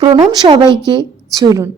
প্রণাম সবাইকে, চলুন।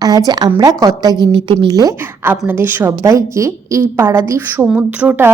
আজ আমরা কত্তাগিন্নিতে মিলে আপনাদের সবাইকে এই পারাদ্বীপ সমুদ্রটা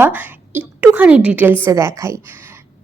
একটুখানি ডিটেলসে দেখাই।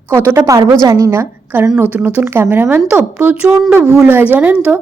কতটা পারব জানি না, কারণ নতুন নতুন ক্যামেরাম্যান তো প্রচণ্ড ভুল হয়, জানেন তো?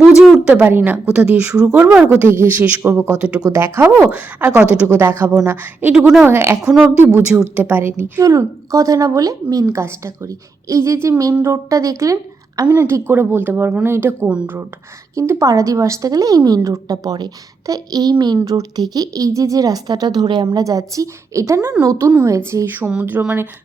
বুঝে উঠতে পারি না কোথা দিয়ে শুরু করব আর কোথায় গিয়ে শেষ করব, কতটুকু দেখাবো আর কতটুকু দেখাবো না। এইটুকু না এখনও অবধি বুঝে উঠতে পারিনি। চলুন, কথা না বলে মেন কাজটা করি। এই যে যে মেন রোডটা দেখলেন আমি না ঠিক করে বলতে পারব না এটা কোন রোড। কিন্তু পারাদ্বীপ আসতে গেলে এই মেন রোডটা পড়ে। তা এই মেন রোড থেকে এই যে যে রাস্তাটা ধরে আমরা যাচ্ছি, এটা না নতুন হয়েছে এই সমুদ্র মানে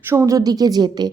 সমুদ্রের দিকে যেতে।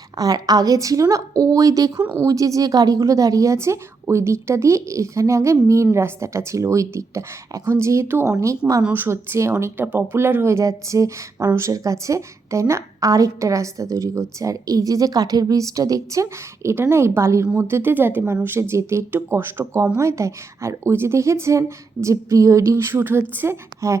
আর আগে ছিল না ওই, দেখুন ওই যে যে গাড়িগুলো দাঁড়িয়ে আছে ওই দিকটা দিয়ে এখানে আগে মেন রাস্তাটা ছিল ওই দিকটা। এখন যেহেতু অনেক মানুষ হচ্ছে, অনেকটা পপুলার হয়ে যাচ্ছে মানুষের কাছে, তাই না? আরেকটা রাস্তা তৈরি করছে। আর এই যে যে কাঠের ব্রিজটা দেখছেন, এটা না এই বালির মধ্যে দিয়ে যাতে মানুষের যেতে একটু কষ্ট কম হয় তাই। আর ওই যে দেখেছেন যে প্রি ওয়েডিং শ্যুট হচ্ছে হ্যাঁ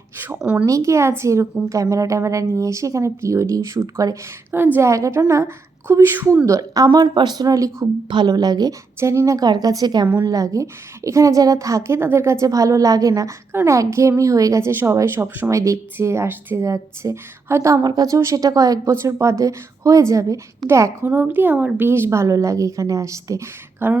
অনেকে আছে এরকম ক্যামেরা ট্যামেরা নিয়ে এসে এখানে প্রি ওয়েডিং শ্যুট করে। কারণ জায়গাটা না খুবই সুন্দর। আমার পার্সোনালি খুব ভালো লাগে। জানি না কার কাছে কেমন লাগে। এখানে যারা থাকে তাদের কাছে ভালো লাগে না। কারণ একঘেয়েমি হয়ে গেছে, সবাই সবসময় দেখছে, আসছে, যাচ্ছে। হয়তো আমার কাছেও সেটা কয়েক বছর বাদে হয়ে যাবে। কিন্তু এখনও অবধি আমার বেশ ভালো লাগে এখানে আসতে। কারণ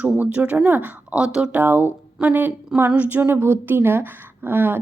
সমুদ্রটা না অতটাও মানে মানুষজনে ভর্তি না।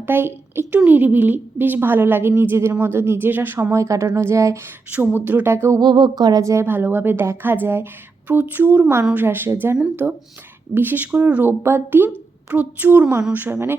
তাই নিরিবিলি, বেশ ভালো লাগে নিজেদের মতো নিজেরা সময় কাটানো যায়, সমুদ্রটাকে উপভোগ করা যায়, ভালোভাবে দেখা যায়। প্রচুর মানুষ আসে, জানেন তো? বিশেষ করে রোববার দিন প্রচুর মানুষ হয় মানে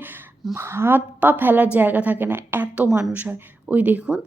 হাত পা ফেলার জায়গা থাকে না, এত মানুষ হয়। ওই দেখুন,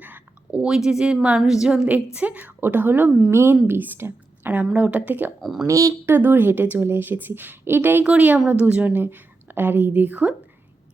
ওই যে যে মানুষজন দেখছে, ওটা হলো মেন বীজটা আর আমরা ওটার থেকে অনেকটা দূর হেঁটে চলে এসেছি। এটাই করি আমরা দুজনে। আর এই দেখুন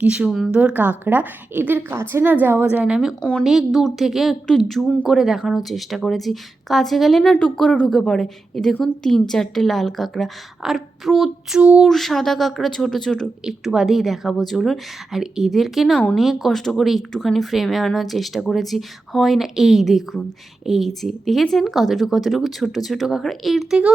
কি সুন্দর কাঁকড়া। এদের কাছে না যাওয়া যায় না। আমি অনেক দূর থেকে একটু জুম করে দেখানোর চেষ্টা করেছি। কাছে গেলে না টুক করে ঢুকে পড়ে। এ দেখুন, তিন চারটে লাল কাঁকড়া। আর প্রচুর সাদা কাঁকড়া ছোট ছোট। একটু বাদেই দেখাবো, চলুন। আর এদেরকে না অনেক কষ্ট করে একটুখানি ফ্রেমে আনার চেষ্টা করেছি। হয় না, এই দেখুন, এই যে, দেখেছেন কতটুকু কতটুকু ছোট ছোট কাঁকড়া? এর থেকেও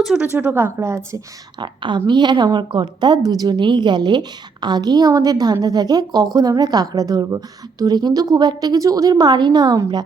ছোট ছোট কাঁকড়া আছে। আর আমি আর আমার কর্তা দুজনেই গেলে আগেই আমাদের ধান্দা থাকে কখন আমরা কাঁকড়া ধরবো? ধরে কিন্তু খুব একটা কিছু ওদের মারি না আমরা।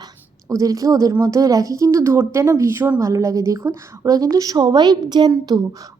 ওদেরকে ওদের মতোই রাখি, কিন্তু ধরতে না ভীষণ ভালো লাগে, দেখুন। ওরা কিন্তু সবাই জ্যান্ত।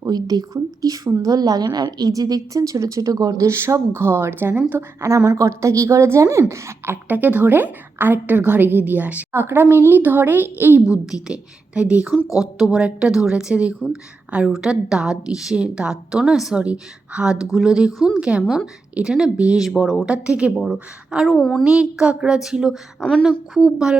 ওই দেখুন, কি সুন্দর লাগে না। আর এই যে দেখছেন ছোট ছোট গর্দের সব ঘর, জানেন তো? আর আমার কর্তা কী করে জানেন? একটাকে ধরে আরেকটার ঘরে গিয়ে দিয়ে আসে। কাঁকড়া মেনলি ধরে এই বুদ্ধিতে। তাই দেখুন কত বড় একটা ধরেছে, দেখুন। আর ওটার দাঁত, ইসে, দাঁত তো না সরি হাতগুলো দেখুন কেমন, এটা না বেশ বড়, ওটার থেকে বড়। আরও অনেক কাঁকড়া ছিল, আমার না খুব ভালো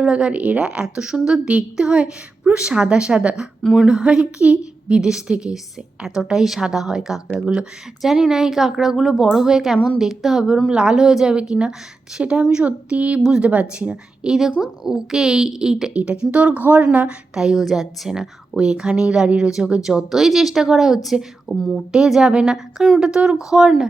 লাগে, আর এরা এত সুন্দর দেখতে হয়, পুরো সাদা সাদা। মনে হয় কি, বিদেশ থেকে এসছে, এতটাই সাদা হয় কাঁকড়াগুলো। জানি না এই কাঁকড়াগুলো বড় হয়ে কেমন দেখতে হবে, ওরম লাল হয়ে যাবে কি না সেটা আমি সত্যি বুঝতে পারছি না। এই দেখুন, ওকে এই, এইটা, এটা কিন্তু ওর ঘর না, তাই ও যাচ্ছে না। ও এখানেই দাঁড়িয়ে রয়েছে। ওকে যতই চেষ্টা করা হচ্ছে, ও মোটে যাবে না। কারণ ওটা তো ওর ঘর না।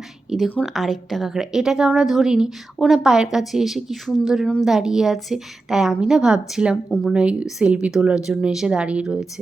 এই দেখুন আরেকটা কাঁকড়া। এটাকে আমরা ধরিনি। ও না পায়ের কাছে এসে কি সুন্দর এরম দাঁড়িয়ে আছে। তাই আমি না ভাবছিলাম ও মনে হয় সেলফি তোলার জন্য এসে দাঁড়িয়ে রয়েছে।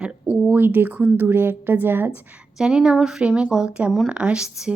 আর ওই দেখুন দূরে একটা জাহাজ। জানি না আমার ফ্রেমে কেমন আসছে।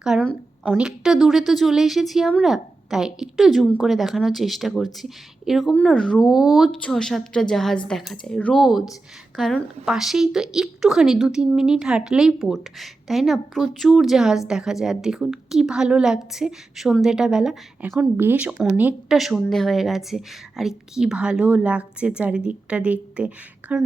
কারণ অনেকটা দূরে তো চলে এসেছি আমরা। তাই একটু জুম করে দেখানোর চেষ্টা করছি। এরকম না রোজ ছ সাতটা জাহাজ দেখা যায়, রোজ। কারণ পাশেই তো একটুখানি দু তিন মিনিট হাঁটলেই পোর্ট তাই না? প্রচুর জাহাজ দেখা যায়। আর দেখুন কি ভালো লাগছে সন্ধেটা বেলা। এখন বেশ অনেকটা সন্ধে হয়ে গেছে। আর কি ভালো লাগছে চারিদিকটা দেখতে। কারণ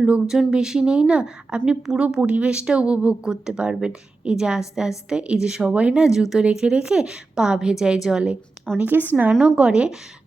লোকজন বেশি নেই না, আপনি পুরো পরিবেশটা উপভোগ করতে পারবেন। এই যে আস্তে আস্তে, এই যে সবাই না জুতো রেখে রেখে পা ভেজায় জলে। অনেকে স্নানও করে,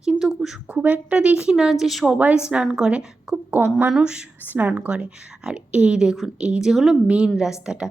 কিন্তু খুব একটা দেখি না যে সবাই স্নান করে, খুব কম মানুষ স্নান করে। আর এই দেখুন, এই যে হলো মেন রাস্তাটা,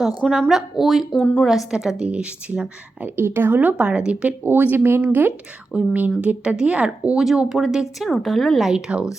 তখন আমরা ওই অন্য রাস্তাটা দিয়ে এসেছিলাম। আর এটা হলো পারাদ্বীপের ওই যে মেন গেট ওই মেন গেটটা দিয়ে আর ও যে ওপরে দেখছেন ওটা হলো লাইট হাউস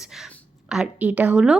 আর এটা হলো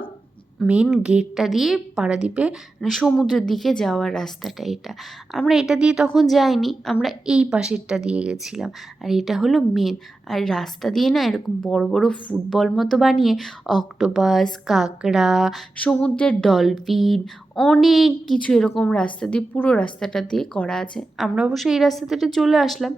মেন গেটটা দিয়ে পারাদ্বীপে মানে সমুদ্রের দিকে যাওয়ার রাস্তাটা এটা। আমরা এটা দিয়ে তখন যাইনি, আমরা এই পাশেরটা দিয়ে গেছিলাম। আর এটা হলো মেন আর রাস্তা দিয়ে না এরকম বড় বড় ফুটবল মতো বানিয়ে অক্টোপাস কাঁকড়া, সমুদ্রের ডলফিন অনেক কিছু এরকম রাস্তা দিয়ে, পুরো রাস্তাটা দিয়ে করা আছে। আমরা অবশ্য এই রাস্তাতে চলে আসলাম।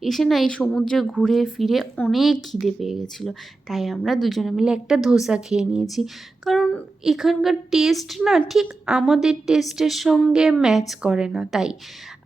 এসে না এই সমুদ্রে ঘুরে ফিরে অনেক খিদে পেয়ে গেছিল। তাই আমরা দুজনে মিলে একটা ধোসা খেয়ে নিয়েছি। কারণ এখানকার টেস্ট না ঠিক আমাদের টেস্টের সঙ্গে ম্যাচ করে না। তাই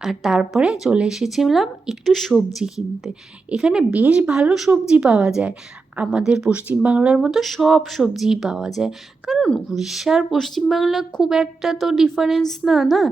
আর তারপরে চলে এসেছিলাম একটু সবজি কিনতে। এখানে বেশ ভালো সবজি পাওয়া যায়। আমাদের পশ্চিমবাংলার মতো সব সবজিই পাওয়া যায়। কারণ উড়িষ্যা আর পশ্চিমবাংলা খুব একটা তো ডিফারেন্স না না?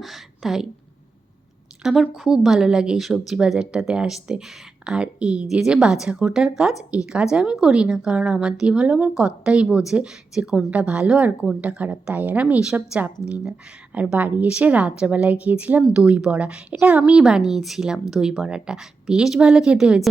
তাই আমার খুব ভালো লাগে এই সবজি বাজারটাতে আসতে। আর এই যে যে বাছা কোটার কাজ এই কাজ আমি করি না। কারণ আমার দিয়ে ভালো আমার কত্তাই বোঝে যে কোনটা ভালো আর কোনটা খারাপ। তাই আর আমি এইসব চাপ নিই না। আর বাড়ি এসে রাত্রেবেলায় খেয়েছিলাম দই বড়া। এটা আমিই বানিয়েছিলাম দই বড়াটা। বেশ ভালো খেতে হয়েছে।